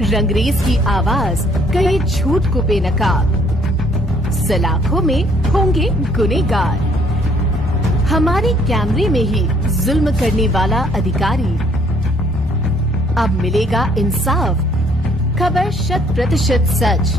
रंगरेज की आवाज़ कहे झूठ को बेनकाब। सलाखों में होंगे गुनेगार हमारे कैमरे में ही जुल्म करने वाला अधिकारी। अब मिलेगा इंसाफ। खबर शत प्रतिशत सच।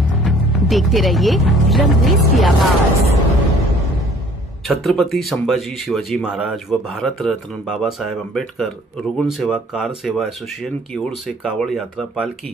देखते रहिए रंगरेज की आवाज़। छत्रपती संभाजी शिवाजी महाराज व भारत रत्न बाबा साहेब अंबेडकर रुगुण सेवा, कार सेवा एसोसिएशन की ओर से कावड़ यात्रा पालकी,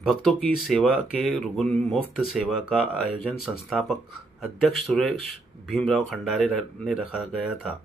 भक्तों की सेवा के रुगुण मुफ़्त सेवा का आयोजन संस्थापक अध्यक्ष सुरेश भीमराव खंडारे ने रखा गया था,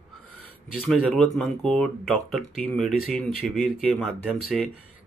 जिसमें ज़रूरतमंद को डॉक्टर टीम मेडिसिन शिविर के माध्यम से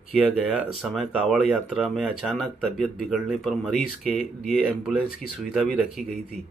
किया गया। समय कावड़ यात्रा में अचानक तबीयत बिगड़ने पर मरीज़ के लिए एंबुलेंस की सुविधा भी रखी गई थी।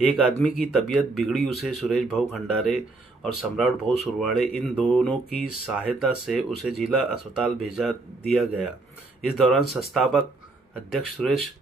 एक आदमी की तबीयत बिगड़ी उसे सुरेश भाऊ खंडारे और सम्राट भाऊ सुरवाड़े, इन दोनों की सहायता से उसे जिला अस्पताल भेजा दिया गया। इस दौरान संस्थापक अध्यक्ष सुरेश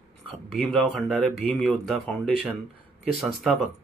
भीमराव खंडारे, भीम योद्धा फाउंडेशन के संस्थापक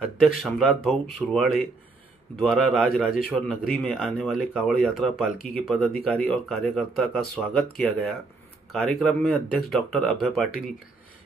अध्यक्ष सम्राट भाऊ सुरवाड़े द्वारा राज राजेश्वर नगरी में आने वाले कावड़ यात्रा पालकी के पदाधिकारी और कार्यकर्ता का स्वागत किया गया। कार्यक्रम में अध्यक्ष डॉक्टर अभय पाटिल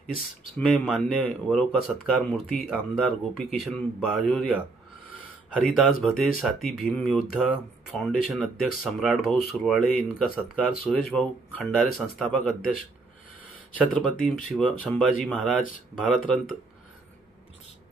इसमें मान्य वरों का सत्कार मूर्ति आमदार गोपी किशन बाजोरिया, हरिदास भदे, साथी भीम योद्धा, फाउंडेशन अध्यक्ष सम्राट भाऊ सुरवाड़े, इनका सत्कार सुरेश भाऊ खंडारे संस्थापक अध्यक्ष छत्रपति शिव संभाजी महाराज भारत रत्न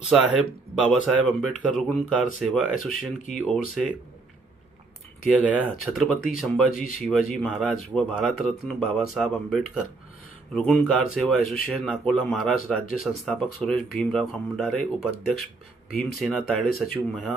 साहेब बाबा साहेब अंबेडकर रुगुण कार सेवा एसोसिएशन की ओर से किया गया छत्रपति संभाजी शिवाजी महाराज व भारत रत्न बाबा साहब अंबेडकर रुगुण कार सेवा एसोसिएशन अकोला महाराष्ट्र राज्य संस्थापक सुरेश भीमराव खंडारे उपाध्यक्ष भीमसेना तायडे, सचिव महा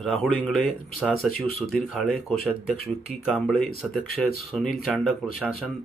राहुल इंगड़े सह सचिव सुधीर खाड़े कोषाध्यक्ष विक्की कांबळे, सदस्य सुनील चांडक, प्रशासन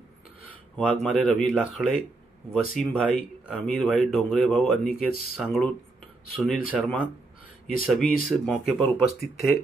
वाघमारे, रवि लाखड़े वसीम भाई अमीर भाई डोंगरे भाऊ, अनिकेत सांगड़ू सुनील शर्मा, ये सभी इस मौके पर उपस्थित थे।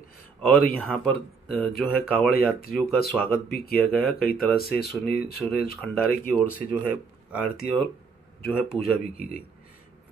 और यहाँ पर जो है कावड़ यात्रियों का स्वागत भी किया गया। कई तरह से सुनील सुरेश खंडारे की ओर से जो है आरती और जो है पूजा भी की गई।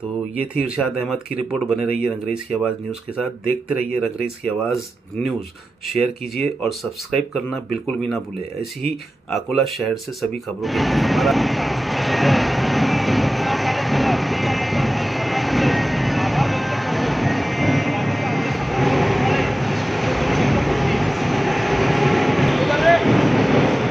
तो ये थी इरशाद अहमद की रिपोर्ट। बने रहिए रंगरेज की आवाज़ न्यूज़ के साथ। देखते रहिए रंगरेज की आवाज़ न्यूज़। शेयर कीजिए और सब्सक्राइब करना बिल्कुल भी ना भूलें। ऐसी ही अकोला शहर से सभी खबरों के हमारा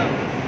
Amen.